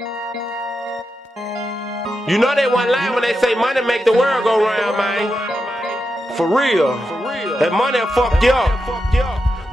You know they one lie when they say money make the world go round, man. For real. That money'll fuck you up.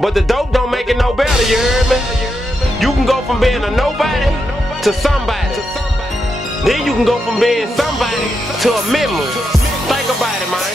But the dope don't make it no better, you heard me? You can go from being a nobody to somebody. Then you can go from being somebody to a memory. Think about it, man.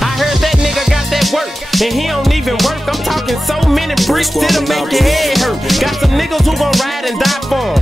I heard that nigga got that work, and he don't even work. I'm talking so many bricks that'll make your head hurt. Got some niggas who gon' ride and die for him.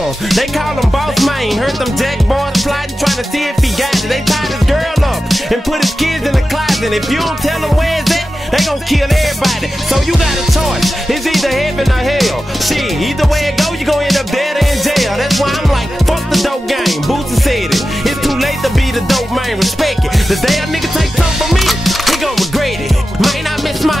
They call him Boss Man. Heard them jack boys plotting, trying to see if he got it. They tied his girl up and put his kids in the closet. If you don't tell them where it's at, they gon' kill everybody. So you got a choice. It's either heaven or hell. Shit, either way it go, you gon' end up dead or in jail. That's why I'm like, fuck the dope game. Boosie said it. It's too late to be the dope man. Respect it. The day a nigga take something from me, he gon' regret it. Man, I miss my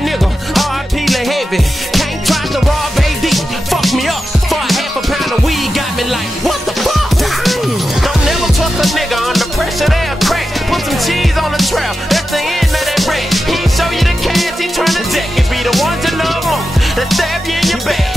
nigga. R.I.P. Lil Heavy. Put some cheese on the trail, that's the end of that race. He show you the cash, he trying to deck and be the ones you love most. That stab you in your back.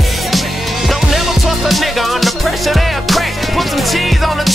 Don't never trust a nigga under pressure, they'll crack. Put some cheese on the